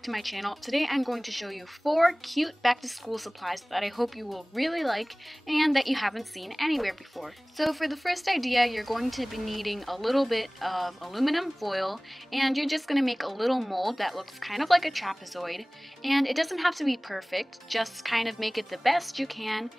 back to my channel. Today I'm going to show you four cute back to school supplies that I hope you will really like and that you haven't seen anywhere before. So for the first idea, you're going to be needing a little bit of aluminum foil and you're just going to make a little mold that looks kind of like a trapezoid. And it doesn't have to be perfect, just kind of make it the best you can.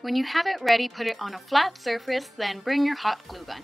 When you have it ready, put it on a flat surface, then bring your hot glue gun.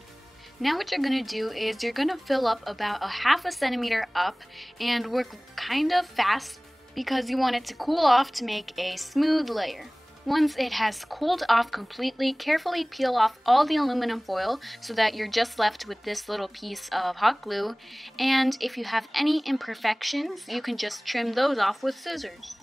Now what you're going to do is you're going to fill up about a half a centimeter up and work kind of fast because you want it to cool off to make a smooth layer. Once it has cooled off completely, carefully peel off all the aluminum foil so that you're just left with this little piece of hot glue. And if you have any imperfections, you can just trim those off with scissors.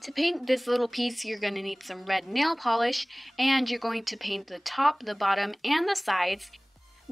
To paint this little piece, you're going to need some red nail polish, and you're going to paint the top, the bottom, and the sides,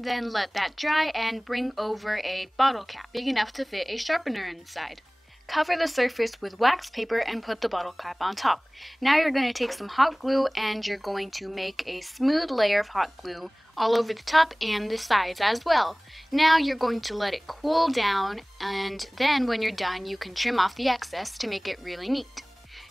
then let that dry and bring over a bottle cap big enough to fit a sharpener inside. Cover the surface with wax paper and put the bottle cap on top. Now you're going to take some hot glue and you're going to make a smooth layer of hot glue all over the top and the sides as well. Now you're going to let it cool down and then when you're done you can trim off the excess to make it really neat.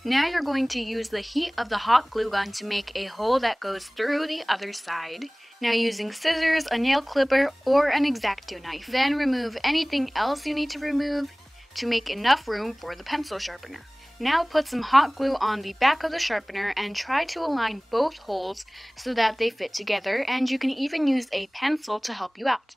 Now you're going to use the heat of the hot glue gun to make a hole that goes through the other side now using scissors, a nail clipper, or an X-Acto knife. Then remove anything else you need to remove to make enough room for the pencil sharpener. Now put some hot glue on the back of the sharpener and try to align both holes so that they fit together and you can even use a pencil to help you out.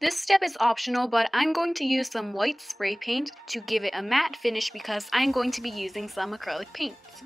This step is optional but I'm going to use some white spray paint to give it a matte finish because I'm going to be using some acrylic paints.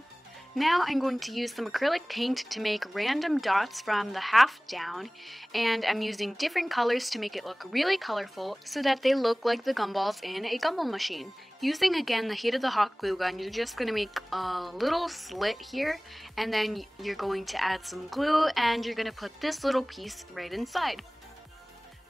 Now I'm going to use some acrylic paint to make random dots from the half down and I'm using different colors to make it look really colorful so that they look like the gumballs in a gumball machine. Using again the heat of the hot glue gun, you're just going to make a little slit here and then you're going to add some glue and you're going to put this little piece right inside.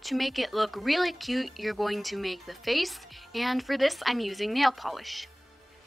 To make it look really cute, you're going to make the face and for this I'm using nail polish.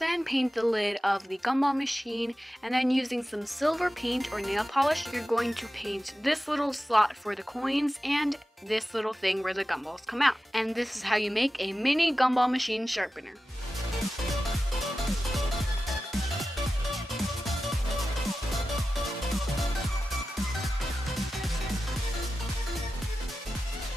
Then paint the lid of the gumball machine and then using some silver paint or nail polish, you're going to paint this little slot for the coins and this little thing where the gumballs come out. And this is how you make a mini gumball machine sharpener.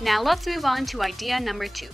Now let's move on to idea number two.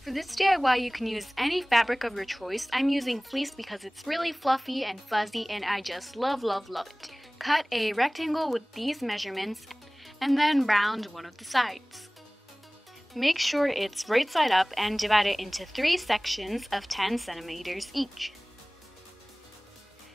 For this DIY, you can use any fabric of your choice. I'm using fleece because it's really fluffy and fuzzy and I just love, love, love it. Cut a rectangle with these measurements and then round one of the sides. Make sure it's right side up and divide it into three sections of 10 centimeters each.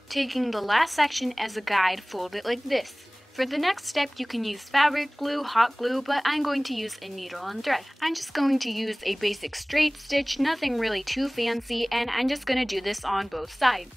Taking the last section as a guide, fold it like this. For the next step, you can use fabric glue, hot glue, but I'm going to use a needle and thread. I'm just going to use a basic straight stitch, nothing really too fancy, and I'm just going to do this on both sides.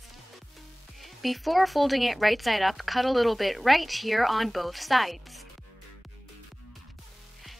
Before folding it right side up, cut a little bit right here on both sides.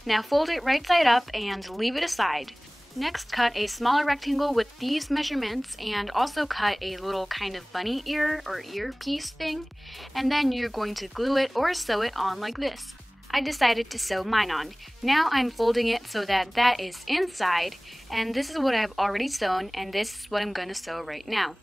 Now fold it right side up and leave it aside. Next, cut a smaller rectangle with these measurements and also cut a little kind of bunny ear or earpiece thing. And then you're going to glue it or sew it on like this. I decided to sew mine on. Now I'm folding it so that that is inside and this is what I've already sewn and this is what I'm going to sew right now.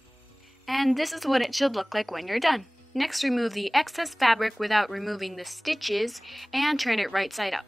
And this is what it should look like when you're done. Next remove the excess fabric without removing the stitches and turn it right side up.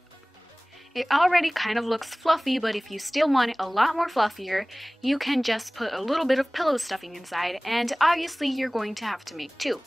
It already kind of looks fluffy, but if you still want it a lot more fluffier, you can just put a little bit of pillow stuffing inside, and obviously you're going to have to make two.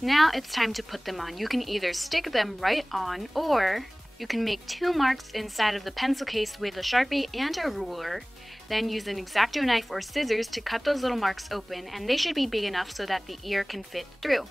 Now it's time to put them on. You can either stick them right on, or you can make two marks inside of the pencil case with a Sharpie and a ruler, then use an X-Acto knife or scissors to cut those little marks open, and they should be big enough so that the ear can fit through.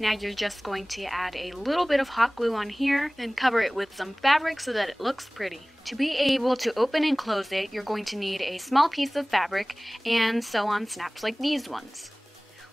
Now you're just going to add a little bit of hot glue on here, then cover it with some fabric so that it looks pretty. To be able to open and close it, you're going to need a small piece of fabric and sew-on snaps like these ones.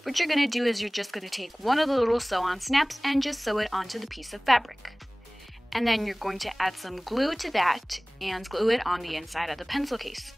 What you're going to do is you're just going to take one of the little sew-on snaps and just sew it onto the piece of fabric. And then you're going to add some glue to that and glue it on the inside of the pencil case.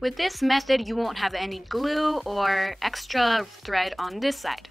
With this method, you won't have any glue or extra thread on this side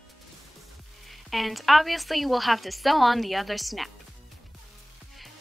and obviously you will have to sew on the other snap.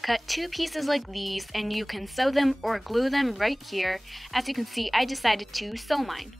cut two pieces like these and you can sew them or glue them right here. As you can see, I decided to sew mine.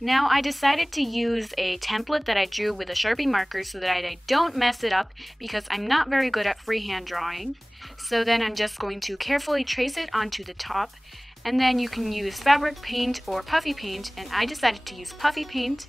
Now I decided to use a template that I drew with a Sharpie marker so that I don't mess it up because I'm not very good at freehand drawing. So then I'm just going to carefully trace it onto the top and then you can use fabric paint or puffy paint and I decided to use puffy paint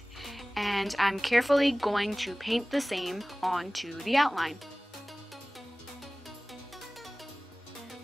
and I'm carefully going to paint the same onto the outline.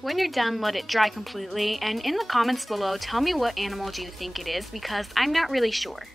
When you're done, let it dry completely, and in the comments below, tell me what animal do you think it is because I'm not really sure.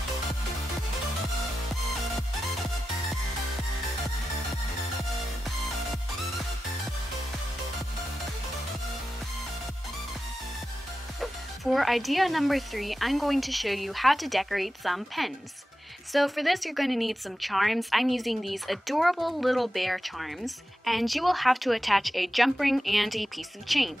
For idea number three, I'm going to show you how to decorate some pens. So for this, you're going to need some charms. I'm using these adorable little bear charms, and you will have to attach a jump ring and a piece of chain.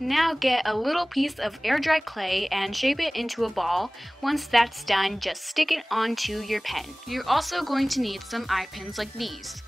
Now get a little piece of air dry clay and shape it into a ball. Once that's done, just stick it onto your pen. You're also going to need some eye pins like these.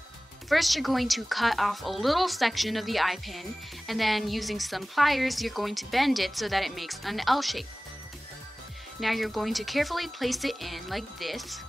First, you're going to cut off a little section of the eye pin, and then using some pliers, you're going to bend it so that it makes an L shape. Now you're going to carefully place it in like this.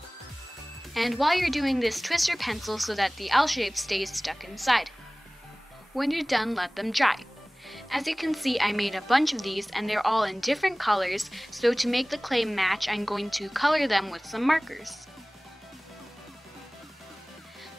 And while you're doing this, twist your pencil so that the L shape stays stuck inside. When you're done, let them dry. As you can see, I made a bunch of these and they're all in different colors, so to make the clay match, I'm going to color them with some markers.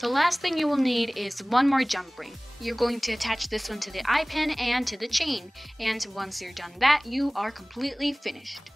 The last thing you will need is one more jump ring. You're going to attach this one to the eye pin and to the chain, and once you're done that, you are completely finished.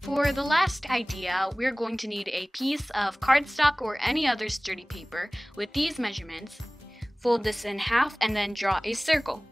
For the last idea, we're going to need a piece of cardstock or any other sturdy paper with these measurements. Fold this in half and then draw a circle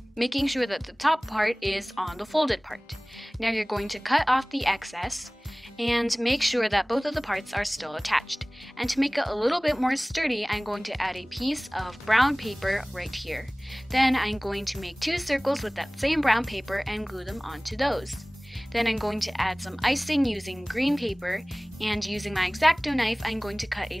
making sure that the top part is on the folded part. Now you're going to cut off the excess and make sure that both of the parts are still attached. And to make it a little bit more sturdy, I'm going to add a piece of brown paper right here. Then I'm going to make two circles with that same brown paper and glue them onto those. Then I'm going to add some icing using green paper, and using my X-Acto knife, I'm going to cut a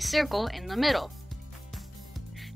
circle in the middle.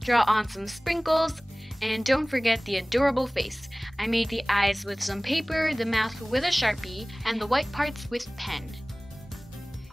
Draw on some sprinkles, and don't forget the adorable face. I made the eyes with some paper, the mouth with a sharpie, and the white parts with pen.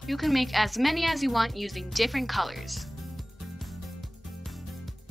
You can make as many as you want using different colors.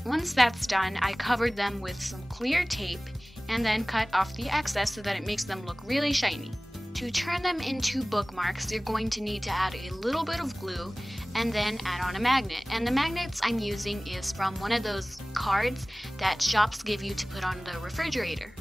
Once that's done, I covered them with some clear tape and then cut off the excess so that it makes them look really shiny. To turn them into bookmarks, you're going to need to add a little bit of glue and then add on a magnet. And the magnets I'm using is from one of those cards that shops give you to put on the refrigerator.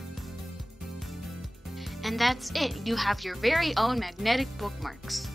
And that's it, you have your very own magnetic bookmarks.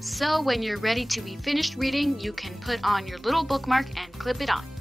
So when you're ready to be finished reading, you can put on your little bookmark and clip it on.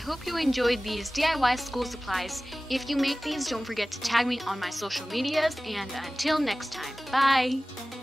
Hope you enjoyed these DIY school supplies. If you make these, don't forget to tag me on my social medias, and until next time, bye!